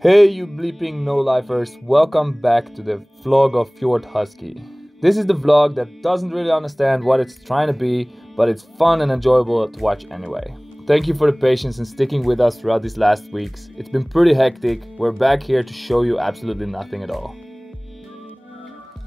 Hey, you bleeping no lifers, welcome back to the vlog of Fjord Husky. This is the vlog that doesn't really understand what it's trying to be, but it's fun and enjoyable to watch anyway. Thank you for the patience and sticking with us throughout these last weeks. It's been pretty hectic. We're back here to show you absolutely nothing at all.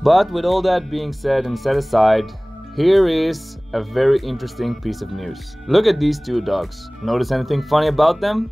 But with all that being said and set aside, here is a very interesting piece of news. Look at these two dogs. Notice anything funny about them?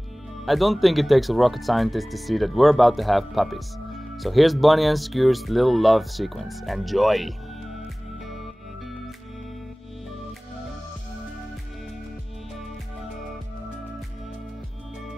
I don't think it takes a rocket scientist to see that we're about to have puppies. So here's Bunny and Skewer's little love sequence. Enjoy!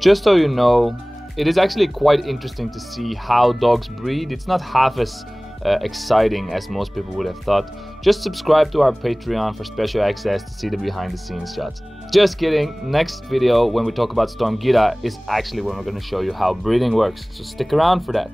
Just so you know, it is actually quite interesting to see how dogs breed. It's not half as uh, exciting as most people would have thought. Just subscribe to our Patreon for special access to see the behind the scenes shots. Just kidding, next video when we talk about Storm Gyda is actually when we're to show you how breathing works, so stick around for that.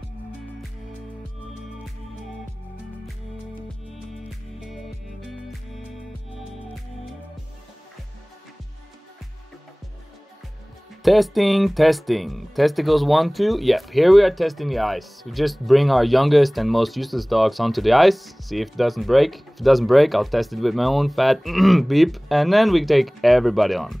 Testing, testing. Testicles one, two. Yep, here we are testing the ice. We just bring our youngest and most useless dogs onto the ice, see if it doesn't break. If it doesn't break, I'll test it with my own fat beep, and then we take everybody on.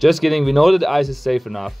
Just kidding, we know that the ice is safe enough.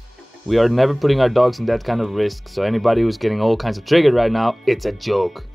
We are never putting our dogs in that kind of risk, so anybody who's getting all kinds of triggered right now, it's a joke.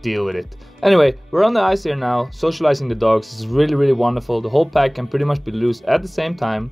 Deal with it. Anyway, we're on the ice here now, socializing the dogs. Is really, really wonderful. The whole pack can pretty much be loose at the same time.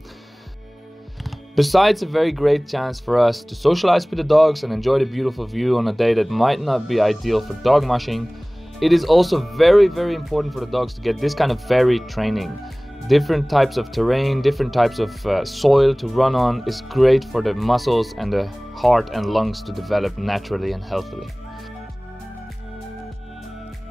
Besides a very great chance for us to socialize with the dogs and enjoy the beautiful view on a day that might not be ideal for dog mushing, it is also very very important for the dogs to get this kind of varied training. Different types of terrain, different types of uh, soil to run on is great for the muscles and the heart and lungs to develop naturally and healthily.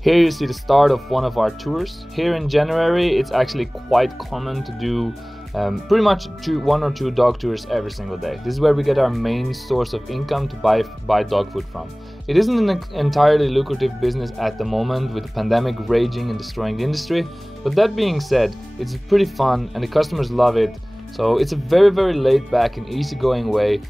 Here you see the start of one of our tours. Here in January, it's actually quite common to do um, pretty much two, one or two dog tours every single day. This is where we get our main source of income to buy, buy dog food from. It isn't an entirely lucrative business at the moment with the pandemic raging and destroying the industry, but that being said, it's pretty fun and the customers love it. So it's a very, very laid back and easygoing way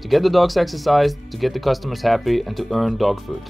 to get the dogs exercised, to get the customers happy, and to earn dog food.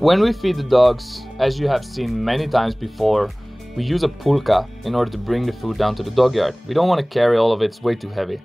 When we feed the dogs, as you have seen many times before, we use a pulka in order to bring the food down to the dog yard. We don't want to carry all of it, it's way too heavy.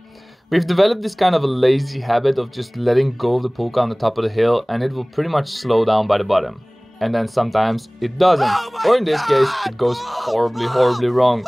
We've developed this kind of a lazy habit of just letting go of the pulka on the top of the hill and it will pretty much slow down by the bottom. And then sometimes it doesn't. Oh or in this God. case, it goes horribly, horribly wrong.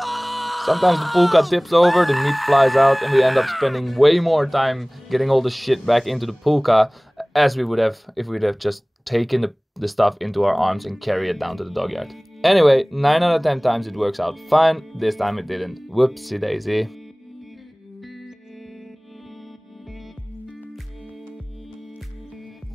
Sometimes the pulka tips over, the meat flies out, and we end up spending way more time getting all the shit back into the pulka as we would have if we'd have just taken the the stuff into our arms and carry it down to the dog yard. Anyway, 9 out of 10 times it works out fine, this time it didn't. Whoopsie daisy.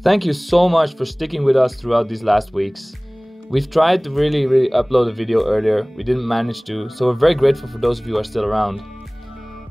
Thank you so much for sticking with us throughout these last weeks. We've tried to really, really upload a video earlier, we didn't manage to, so we're very grateful for those of you who are still around.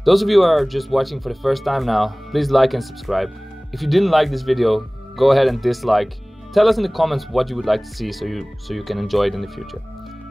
Those of you who are just watching for the first time now, please like and subscribe. If you didn't like this video, go ahead and dislike Tell us in the comments what you would like to see so you so you can enjoy it in the future.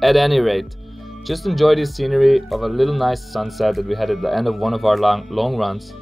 At any rate, just enjoy this scenery of a little nice sunset that we had at the end of one of our long, long runs.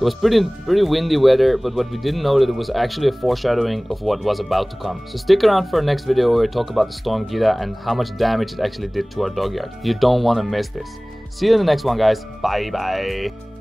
It was pretty pretty windy weather, but what we didn't know that it was actually a foreshadowing of what was about to come. So stick around for our next video where we talk about the storm Gyda and how much damage it actually did to our dog yard. You don't want to miss this. See you in the next one guys. Bye bye.